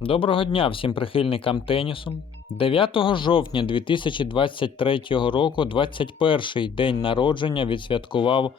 Доброго дня всім прихильникам тенісу. 9 жовтня 2023 року, 21-й день народження, відсвяткував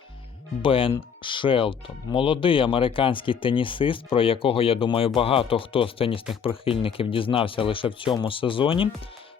Бен Шелтон. Молодий американський тенісист, про якого, я думаю, багато хто з тенісних прихильників дізнався лише в цьому сезоні.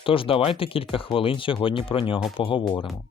Тож давайте кілька хвилин сьогодні про нього поговоримо.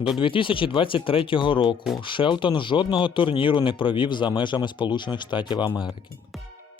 До 2023 року Шелтон жодного турніру не провів за межами Сполучених Штатів Америки.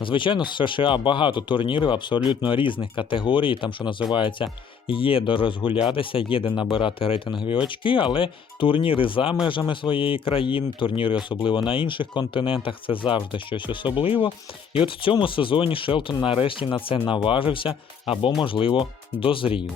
Звичайно, в США багато турнірів абсолютно різних категорій, там, що називається, є де розгулятися, є де набирати рейтингові очки, але турніри за межами своєї країни, турніри особливо на інших континентах, це завжди щось особливе. І от в цьому сезоні Шелтон нарешті на це наважився або, можливо, дозрів.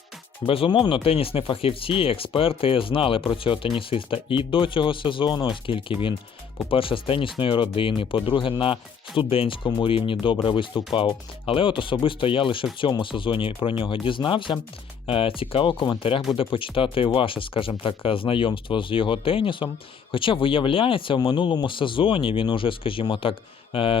Безумовно, тенісні фахівці, експерти знали про цього тенісиста і до цього сезону, оскільки він, по-перше, з тенісної родини, по-друге, на студентському рівні добре виступав. Але от особисто я лише в цьому сезоні про нього дізнався. Е, Цікаво, в коментарях буде почитати ваше, скажімо так, знайомство з його тенісом. Хоча, виявляється, в минулому сезоні він уже, скажімо так, е,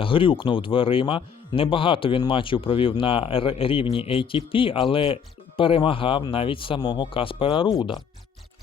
грюкнув дверима. Небагато він матчів провів на рівні ATP, але перемагав навіть самого Каспера Руда.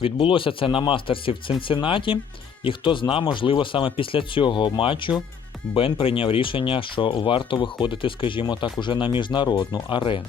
Відбулося це на мастерсі в Цинциннаті, і хто зна, можливо, саме після цього матчу Бен прийняв рішення, що варто виходити, скажімо так, уже на міжнародну арену.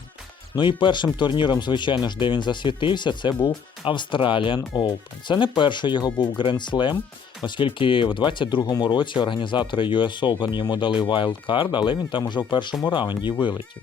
Ну і першим турніром, звичайно ж, де він засвітився, це був Australian Open. Це не перший його був Grand Slam, оскільки в 22-му році організатори US Open йому дали wildcard, але він там уже в першому раунді вилетів.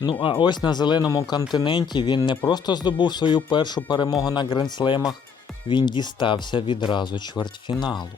Ну а ось на зеленому континенті він не просто здобув свою першу перемогу на грандслемах, він дістався відразу чвертьфіналу.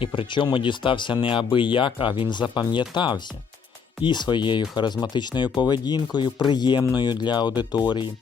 І причому дістався не аби як, а він запам'ятався і своєю харизматичною поведінкою, приємною для аудиторії,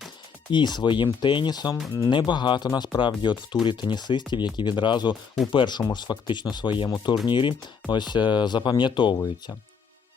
і своїм тенісом. Небагато насправді от в турі тенісистів, які відразу у першому ж фактично своєму турнірі ось е, запам'ятовуються.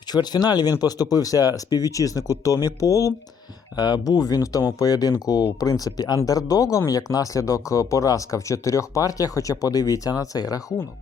В чвертьфіналі він поступився співвітчизнику Томі Полу. Е, Був він в тому поєдинку, в принципі, андердогом, як наслідок поразка в чотирьох партіях, хоча подивіться на цей рахунок.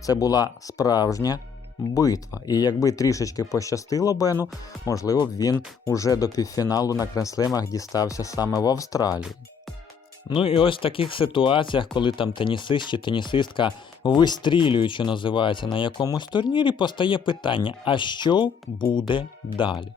Це була справжня битва. І якби трішечки пощастило Бену, можливо б він уже до півфіналу на кренслемах дістався саме в Австралії. Ну і ось в таких ситуаціях, коли там тенісист чи тенісистка вистрілюють, що називається, на якомусь турнірі, постає питання: а що буде далі?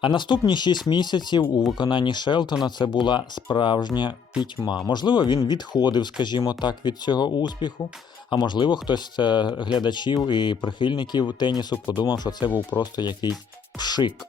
А наступні 6 місяців у виконанні Шелтона це була справжня пітьма. Можливо, він відходив, скажімо так, від цього успіху. А можливо, хтось з е, глядачів і прихильників тенісу подумав, що це був просто якийсь пшик.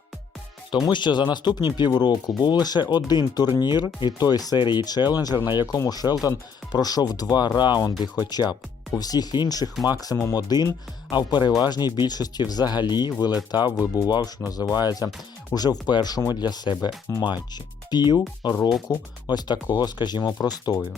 Тому що за наступні півроку був лише один турнір, і той серії Челленджер, на якому Шелтон пройшов два раунди хоча б. У всіх інших максимум один, а в переважній більшості взагалі вилетав, вибував, що називається, уже в першому для себе матчі. Пів року ось такого, скажімо, простою.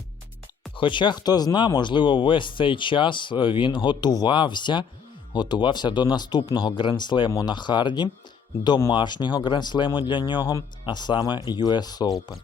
Хоча хто зна, можливо, весь цей час е, він готувався, готувався до наступного гренслему на Харді, домашнього гренслему для нього, а саме US Open,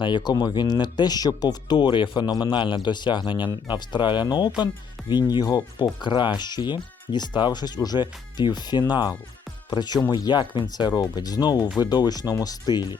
на якому він не те, що повторює феноменальне досягнення Australian Open, він його покращує, діставшись уже півфіналу. Причому як він це робить? Знову в видовищному стилі.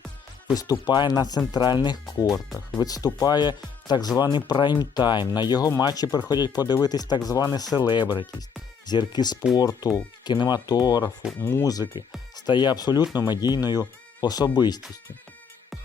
Виступає на центральних кортах, виступає так званий прайм-тайм. На його матчі приходять подивитись так звані селебритість, зірки спорту, кінематографу, музики, стає абсолютно медійною особистістю.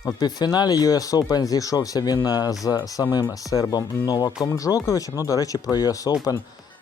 У півфіналі US Open зійшовся він е, з самим сербом Новаком Джоковичем. Ну, до речі, про US Open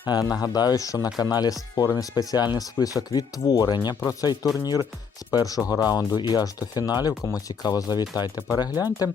е, нагадаю, що на каналі створений спеціальний список відтворення про цей турнір з першого раунду і аж до фіналів. Кому цікаво, завітайте, перегляньте.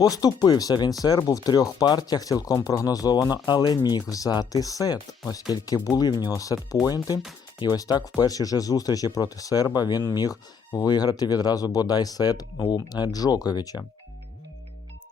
Поступився він сербу в трьох партіях, цілком прогнозовано, але міг взяти сет, оскільки були в нього сет-поінти. І ось так в першій же зустрічі проти серба він міг виграти відразу бодай сет у е, Джоковича.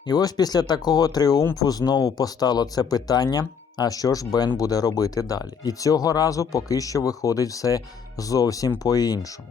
І ось після такого тріумфу знову постало це питання: а що ж Бен буде робити далі? І цього разу поки що виходить все зовсім по-іншому.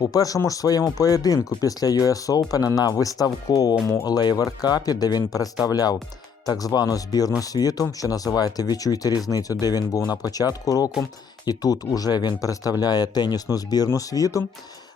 У першому ж своєму поєдинку після US Open на виставковому Лейвер Капі, де він представляв так звану збірну світу, що називаєте відчуйте різницю, де він був на початку року. І тут уже він представляє тенісну збірну світу.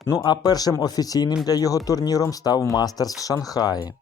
Ну а першим офіційним для його турніром став Мастерс в Шанхаї.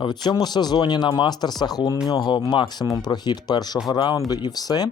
В цьому сезоні на Мастерсах у нього максимум прохід першого раунду і все.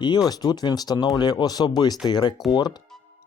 І ось тут він встановлює особистий рекорд,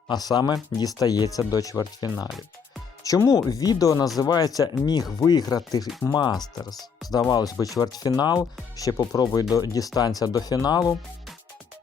а саме дістається до чвертьфіналів. Чому відео називається Міг виграти Мастерс? Здавалось би, чвертьфінал, ще попробуй до, дістанція до фіналу,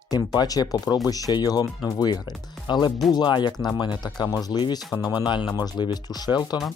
тим паче попробуй ще його виграти. Але була, як на мене, така можливість, феноменальна можливість у Шелтона.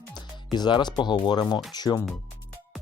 І зараз поговоримо чому.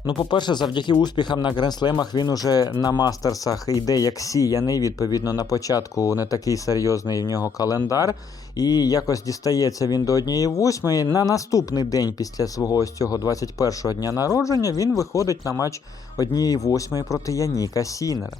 Ну, по-перше, завдяки успіхам на гренслемах він уже на мастерсах йде як сіяний. Відповідно, на початку не такий серйозний в нього календар. І якось дістається він до однієї восьмої. На наступний день після свого ось цього 21-го дня народження він виходить на матч однієї восьмої проти Яніка Сінера.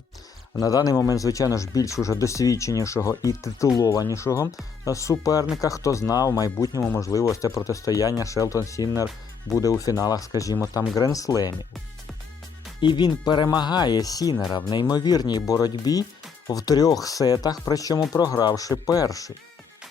На даний момент, звичайно ж, більш уже досвідченішого і титулованішого суперника. Хто знав, в майбутньому можливо це протистояння Шелтон Сіннер буде у фіналах, скажімо, там гренслемів. І він перемагає Сінера в неймовірній боротьбі в трьох сетах, причому програвши перший.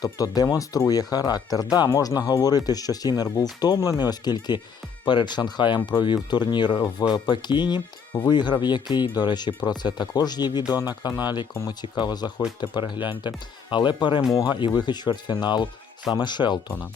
Тобто демонструє характер. Да, можна говорити, що Сінер був втомлений, оскільки перед Шанхаєм провів турнір в Пекіні, виграв який. До речі, про це також є відео на каналі. Кому цікаво, заходьте, перегляньте. Але перемога і вихід в чвертьфінал саме Шелтона.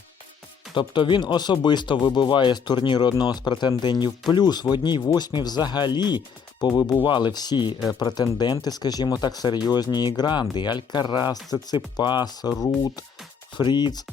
Тобто він особисто вибиває з турніру одного з претендентів, плюс в одній восьмій взагалі повибували всі е, претенденти, скажімо так, серйозні і гранди. Алькарас, Циципас, Рут, Фріц.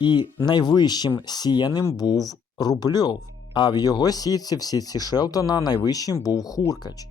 І найвищим сіяним був Рубльов. А в його сітці, в сітці Шелтона, найвищим був Хуркач.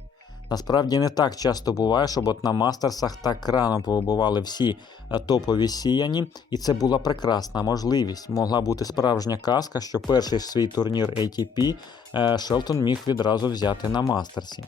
Насправді не так часто буває, щоб от на мастерсах так рано повибивали всі е, топові сіяні, і це була прекрасна можливість. Могла бути справжня казка, що перший свій турнір ATP е, Шелтон міг відразу взяти на мастерсі.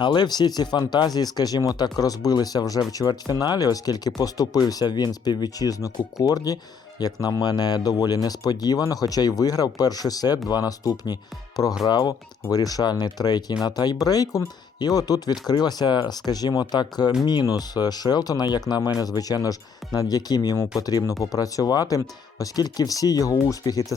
Але всі ці фантазії, скажімо так, розбилися вже в чвертьфіналі, оскільки поступився він співвітчизнику Корді, як на мене, доволі несподівано, хоча й виграв перший сет, два наступні програв, вирішальний третій на тайбрейку. І отут відкрилася, скажімо так, мінус Шелтона, як на мене, звичайно ж, над яким йому потрібно попрацювати, оскільки всі його успіхи це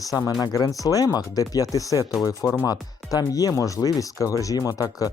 саме на гренслемах, де п'ятисетовий формат, там є можливість, скажімо так, е,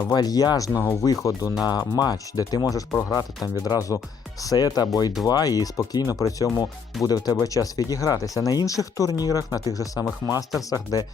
вальяжного виходу на матч, де ти можеш програти там відразу сет або й два, і спокійно при цьому буде в тебе час відігратися. На інших турнірах, на тих же самих мастерсах, де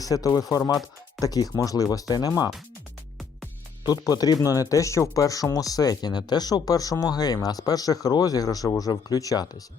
трисетовий формат, таких можливостей нема. Тут потрібно не те, що в першому сеті, не те, що в першому геймі, а з перших розіграшів вже включатися.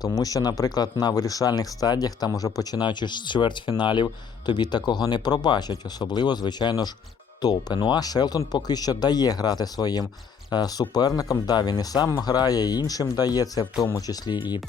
Тому що, наприклад, на вирішальних стадіях, там уже починаючи з чвертьфіналів, тобі такого не пробачать, особливо, звичайно ж, топи. Ну а Шелтон поки що дає грати своїм е, суперникам. Да, він і сам грає, і іншим дає це, в тому числі і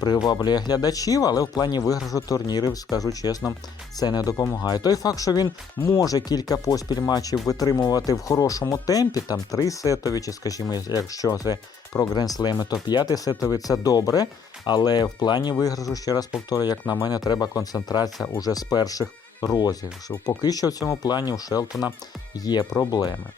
приваблює глядачів, але в плані виграшу турнірів, скажу чесно, це не допомагає. Той факт, що він може кілька поспіль матчів витримувати в хорошому темпі, там три сетові, чи, скажімо, якщо це про гренслеми, то п'ятий сетовий це добре. Але в плані виграшу, ще раз повторю, як на мене, треба концентрація уже з перших розіграшів. Поки що в цьому плані у Шелтона є проблеми.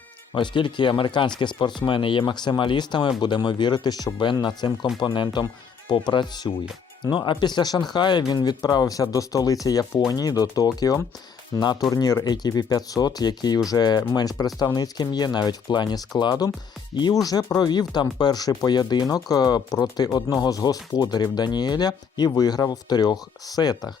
Оскільки американські спортсмени є максималістами, будемо вірити, що Бен над цим компонентом попрацює. Ну а після Шанхая він відправився до столиці Японії, до Токіо, на турнір ATP 500, який вже менш представницьким є, навіть в плані складу. І вже провів там перший поєдинок е, проти одного з господарів Даніеля і виграв в трьох сетах.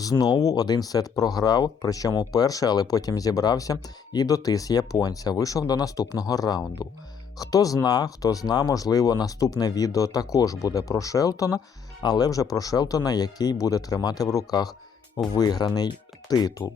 Знову один сет програв, причому перший, але потім зібрався і дотис японця. Вийшов до наступного раунду. Хто зна, хто зна, можливо, наступне відео також буде про Шелтона, але вже про Шелтона, який буде тримати в руках виграний титул.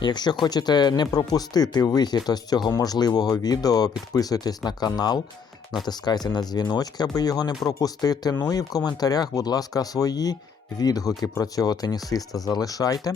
Якщо хочете не пропустити вихід ось цього можливого відео, підписуйтесь на канал, натискайте на дзвіночки, аби його не пропустити. Ну і в коментарях, будь ласка, свої відгуки про цього тенісиста залишайте.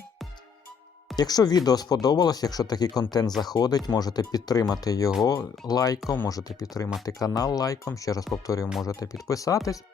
Якщо відео сподобалось, якщо такий контент заходить, можете підтримати його лайком, можете підтримати канал лайком. Ще раз повторюю, можете підписатись.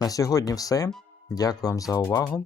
На сьогодні все. Дякую вам за увагу.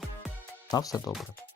На все добре.